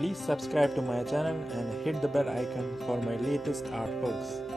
Please subscribe to my channel and hit the bell icon for my latest artworks.